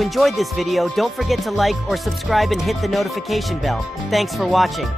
enjoyed this video, don't forget to like or subscribe and hit the notification bell. Thanks for watching.